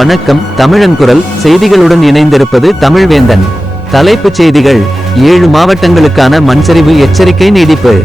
வணக்கம் தமிழங்குரல் செய்திகளுடன் இணைந்திருப்பது தமிழ்வேந்தன். தலைப்புச் செய்திகள். ஏழு மாவட்டங்களுக்கான மண்சரிவு எச்சரிக்கை நீடிப்பு.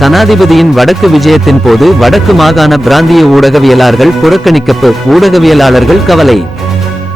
சனாதிபதியின் வடக்கு விஜயத்தின் போது வடக்கு மாகாண பிராந்திய ஊடகவியலாளர்கள் புறக்கணிக்கப்பு. ஊடகவியலாளர்கள் கவலை.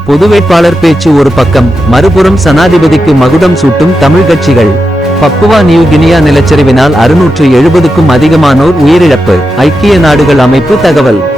பொது வேட்பாளர் பேச்சு ஒரு பக்கம். மறுபுறம் சனாதிபதிக்கு மகுடம் சூட்டும் தமிழ் கட்சிகள். பப்புவா நியூ கினியா நிலச்சரிவினால் அறுநூற்று எழுபதுக்கும் அதிகமானோர் உயிரிழப்பு. ஐக்கிய நாடுகள் அமைப்பு தகவல்.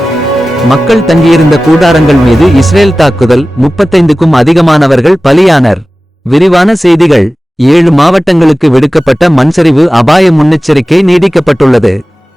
மக்கள் தங்கியிருந்த கூடாரங்கள் மீது இஸ்ரேல் தாக்குதல் முப்பத்தைந்துக்கும் அதிகமானவர்கள் பலியானர். விரிவான செய்திகள். ஏழு மாவட்டங்களுக்கு விடுக்கப்பட்ட மண்சரிவு அபாய முன்னெச்சரிக்கை நீடிக்கப்பட்டுள்ளது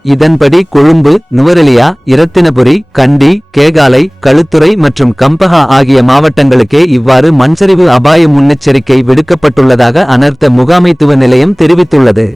இதன்படி கொழும்பு நுவரெலியா இரத்தினபுரி கண்டி கேகாலை களுத்துறை மற்றும் கம்பஹா ஆகிய மாவட்டங்களுக்கே இவ்வாறு மண்சரிவு அபாய முன்னெச்சரிக்கை விடுக்கப்பட்டுள்ளதாக அனர்த்த முகாமைத்துவ நிலையம் தெரிவித்துள்ளது.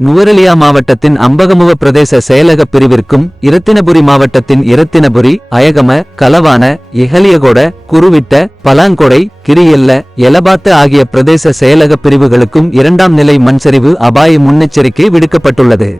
நுவரெலியா மாவட்டத்தின் அம்பகமுவ பிரதேச செயலக பிரிவிற்கும் இரத்தினபுரி மாவட்டத்தின் இரத்தினபுரி அயகம கலவான இகலியகொட குருவிட்ட பலாங்கொடை கிரியல்ல எலபாத்து ஆகிய பிரதேச செயலக பிரிவுகளுக்கும் இரண்டாம் நிலை மண்சரிவு அபாய முன்னெச்சரிக்கை விடுக்கப்பட்டுள்ளது.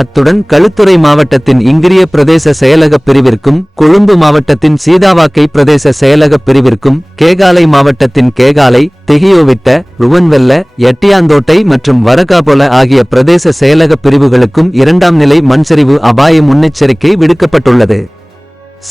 அத்துடன் களுத்துறை மாவட்டத்தின் இங்கிரிய பிரதேச செயலக பிரிவிற்கும் கொழும்பு மாவட்டத்தின் சீதாவாக்கை பிரதேச செயலக பிரிவிற்கும் கேகாலை மாவட்டத்தின் கேகாலை திகியோவிட்ட ருவன்வெல்ல எட்டியாந்தோட்டை மற்றும் வரகாபொல ஆகிய பிரதேச செயலக பிரிவுகளுக்கும் இரண்டாம் நிலை மண்சரிவு அபாய முன்னெச்சரிக்கை விடுக்கப்பட்டுள்ளது.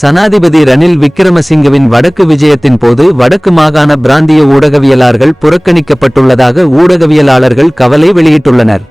சனாதிபதி ரணில் விக்ரமசிங்கவின் வடக்கு விஜயத்தின் போது வடக்கு மாகாண பிராந்திய ஊடகவியலாளர்கள் புறக்கணிக்கப்பட்டுள்ளதாக ஊடகவியலாளர்கள் கவலை வெளியிட்டுள்ளனர்.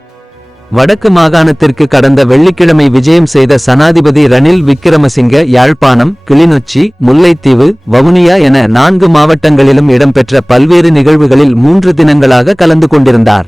வடக்கு மாகாணத்திற்கு கடந்த வெள்ளிக்கிழமை விஜயம் செய்த சனாதிபதி ரணில் விக்கிரமசிங்க யாழ்ப்பாணம் கிளிநொச்சி முல்லைத்தீவு வவுனியா என நான்கு மாவட்டங்களிலும் இடம்பெற்ற பல்வேறு நிகழ்வுகளில் மூன்று தினங்களாக கலந்து கொண்டிருந்தார்.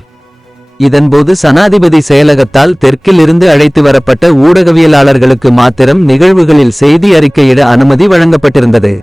இதன்போது சனாதிபதி செயலகத்தால் தெற்கில் இருந்து அழைத்து வரப்பட்ட ஊடகவியலாளர்களுக்கு மாத்திரம் நிகழ்வுகளில் செய்தி அறிக்கையிட அனுமதி வழங்கப்பட்டிருந்தது.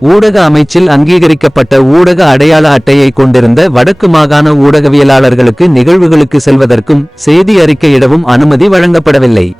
ஊடக அமைச்சில் அங்கீகரிக்கப்பட்ட ஊடக அடையாள அட்டையை கொண்டிருந்த வடக்கு மாகாண ஊடகவியலாளர்களுக்கு நிகழ்வுகளுக்கு செல்வதற்கும் செய்தி அறிக்கையிடவும் அனுமதி வழங்கப்படவில்லை.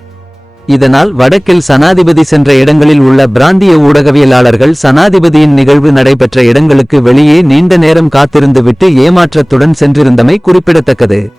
இதனால் வடக்கில் சனாதிபதி சென்ற இடங்களில் உள்ள பிராந்திய ஊடகவியலாளர்கள் சனாதிபதியின் நிகழ்வு நடைபெற்ற இடங்களுக்கு வெளியே நீண்ட நேரம் காத்திருந்துவிட்டு ஏமாற்றத்துடன் சென்றிருந்தமை குறிப்பிடத்தக்கது.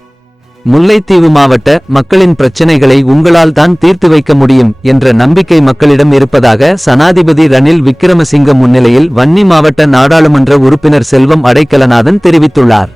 முல்லைத்தீவு மாவட்ட மக்களின் பிரச்சினைகளை உங்களால் தான் தீர்த்து வைக்க முடியும் என்ற நம்பிக்கை மக்களிடம் இருப்பதாக சனாதிபதி ரணில் விக்ரமசிங்க முன்னிலையில் வன்னி மாவட்ட நாடாளுமன்ற உறுப்பினர் செல்வம் அடைக்கலநாதன் தெரிவித்துள்ளார்.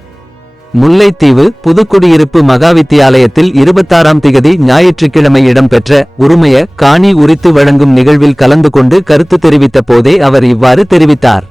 முல்லைத்தீவு புதுக்குடியிருப்பு மகாவித்தியாலயத்தில் இருபத்தாறாம் திகதி ஞாயிற்றுக்கிழமை இடம்பெற்ற உரிமைய காணி உரித்து வழங்கும் நிகழ்வில் கலந்து கொண்டு கருத்து தெரிவித்த போதே அவர் இவ்வாறு தெரிவித்தார்.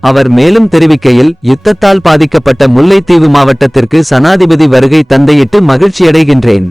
அவர் மேலும் தெரிவிக்கையில் யுத்தத்தால் பாதிக்கப்பட்ட முல்லைத்தீவு மாவட்டத்திற்கு சனாதிபதி வருகை தந்தையிட்டு மகிழ்ச்சியடைகின்றேன்.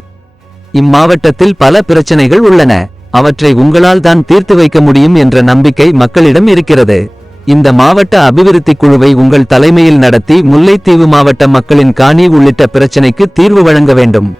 இம்மாவட்டத்தில் பல பிரச்சனைகள் உள்ளன. அவற்றை உங்களால் தான் தீர்த்து வைக்க முடியும் என்ற நம்பிக்கை மக்களிடம் இருக்கிறது. இந்த மாவட்ட அபிவிருத்தி குழுவை உங்கள் தலைமையில் நடத்தி முல்லைத்தீவு மாவட்ட மக்களின் காணி உள்ளிட்ட பிரச்சினைக்கு தீர்வு வழங்க வேண்டும்.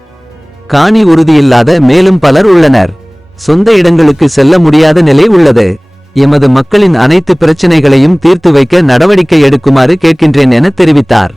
காணி உறுதியில்லாத மேலும் பலர் உள்ளனர். சொந்த இடங்களுக்கு செல்ல முடியாத நிலை உள்ளது. எமது மக்களின் அனைத்து பிரச்சினைகளையும் தீர்த்து வைக்க நடவடிக்கை எடுக்குமாறு கேட்கின்றேன் என தெரிவித்தார்.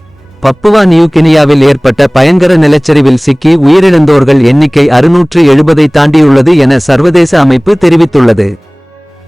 பப்புவா நியூ கினியாவில் ஏற்பட்ட பயங்கர நிலச்சரிவில் சிக்கி உயிரிழந்தோர்கள் எண்ணிக்கை அறுநூற்று எழுபதை தாண்டியுள்ளது என சர்வதேச அமைப்பு தெரிவித்துள்ளது.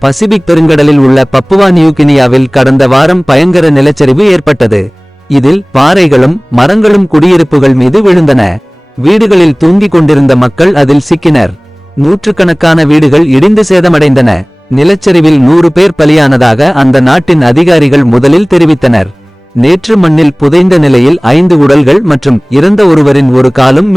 பசிபிக் பெருங்கடலில் உள்ள பப்புவா நியூ கினியாவில் கடந்த வாரம் பயங்கர நிலச்சரிவு ஏற்பட்டது. இதில் பாறைகளும் மரங்களும் குடியிருப்புகள் மீது விழுந்தன. வீடுகளில் தூங்கிக் கொண்டிருந்த மக்கள் அதில் சிக்கினர். நூற்றுக்கணக்கான வீடுகள் இடிந்து சேதமடைந்தன. நிலச்சரிவில் நூறு பேர் பலியானதாக அந்த நாட்டின் அதிகாரிகள் முதலில் தெரிவித்தனர். நேற்று மண்ணில் புதைந்த நிலையில் ஐந்து உடல்கள் மற்றும் இறந்த ஒருவரின் ஒரு காலும்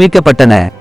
மீட்கப்பட்டன.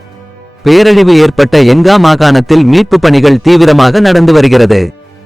பேரழிவு ஏற்பட்ட எங்கா மாகாணத்தில் மீட்பு பணிகள் தீவிரமாக நடந்து வருகிறது.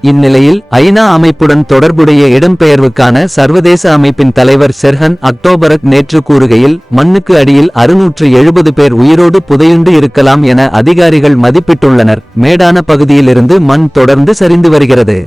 இந்நிலையில் ஐநா அமைப்புடன் தொடர்புடைய இடம்பெயர்வுக்கான சர்வதேச அமைப்பின் தலைவர் செர்ஹன் அக்டோபரக் நேற்று கூறுகையில் மண்ணுக்கு அடியில் அறுநூற்று எழுபது பேர் உயிரோடு புதையுண்டு இருக்கலாம் என அதிகாரிகள் மதிப்பிட்டுள்ளனர். மேடான பகுதியிலிருந்து மண் தொடர்ந்து சரிந்து வருகிறது.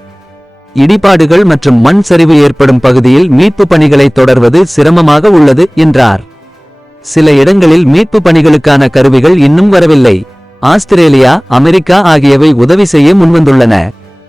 இடிபாடுகள் மற்றும் மண் சரிவு ஏற்படும் பகுதியில் மீட்பு பணிகளை தொடர்வது சிரமமாக உள்ளது என்றார். சில இடங்களில் மீட்பு பணிகளுக்கான கருவிகள் இன்னும் வரவில்லை. ஆஸ்திரேலியா அமெரிக்கா ஆகியவை உதவி செய்ய முன்வந்துள்ளன.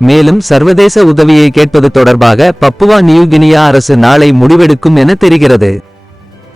மேலும் சர்வதேச உதவியை கேட்பது தொடர்பாக பப்புவா நியூ கினியா அரசு நாளை முடிவெடுக்கும் என தெரிகிறது.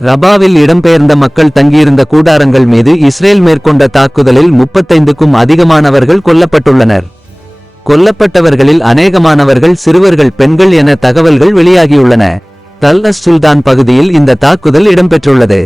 ரபாவில் இடம்பெயர்ந்த மக்கள் தங்கியிருந்த கூடாரங்கள் மீது இஸ்ரேல் மேற்கொண்ட தாக்குதலில் முப்பத்தைந்துக்கும் அதிகமானவர்கள் கொல்லப்பட்டுள்ளனர். கொல்லப்பட்டவர்களில் அநேகமானவர்கள் சிறுவர்கள் பெண்கள் என தகவல்கள் வெளியாகியுள்ளன. தல் சுல்தான் பகுதியில் இந்த தாக்குதல் இடம்பெற்றுள்ளது.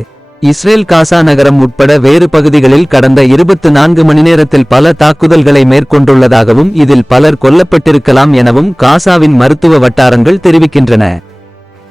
இஸ்ரேல் காசா நகரம் உட்பட வேறு பகுதிகளில் கடந்த இருபத்து நான்கு மணி நேரத்தில் பல தாக்குதல்களை மேற்கொண்டுள்ளதாகவும் இதில் பலர் கொல்லப்பட்டிருக்கலாம் எனவும் காசாவின் மருத்துவ வட்டாரங்கள் தெரிவிக்கின்றன.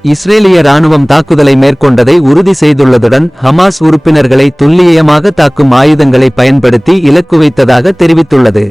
இஸ்ரேலிய ராணுவம் தாக்குதலை மேற்கொண்டதை உறுதி செய்துள்ளதுடன் ஹமாஸ் உறுப்பினர்களை துல்லியமாக தாக்கும் ஆயுதங்களை பயன்படுத்தி இலக்கு வைத்ததாக தெரிவித்துள்ளது.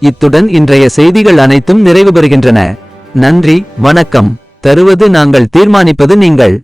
இத்துடன் இன்றைய செய்திகள் அனைத்தும் நிறைவு பெறுகின்றன நன்றி வணக்கம். தருவது நாங்கள் தீர்மானிப்பது நீங்கள்.